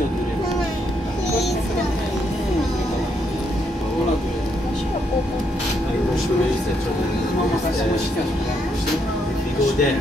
ce durează. Mama, please don't. Ăla durează. Nu știu, nu este ce Mama ca să mă și chiar știi? Go there.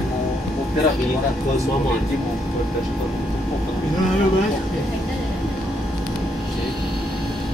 Operabil. Cause mama. Tipo, foi pra ajudar muito pouco.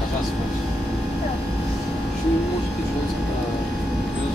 Așa se face. Și nu știu ce vreau să ca...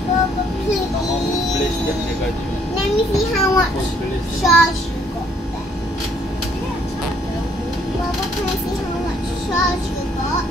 Baba, Am avut please. blestem negativ. Let me see how much Fost blestem. charge you got there. Baba, can I see how much charge you got?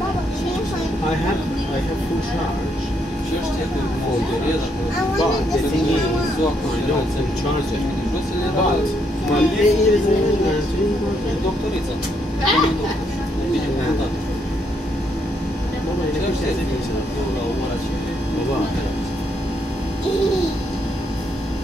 Baba, can you find? I have, I have full charge. Și ăștia de folderie, dacă I But wanted the to thing see is, how much. su acolo, I know full charge. de jos, le era But my doctorița. Bine, cuvântat. Mama, e Ce ăștia necuștea de să acolo la o oră și... Baba.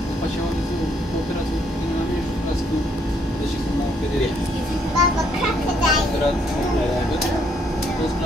După aceea am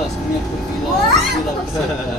la, fii la biserică.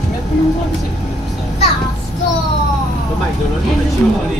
Și miercuri m-am la biserică, miercuri seara. Stop. Mama, I don't know what you want.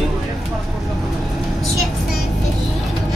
Chips and fish.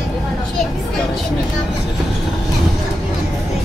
And chips Care and și miercuri chicken. biserică.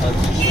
Atunci,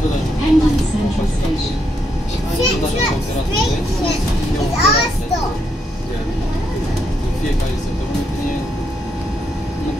tot așa. Hendon Central Station. Citrus Station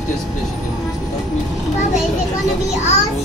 test pressure can without making Papa, is it going to be awesome?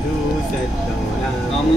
Goes Kamu.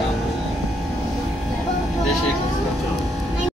Kamu.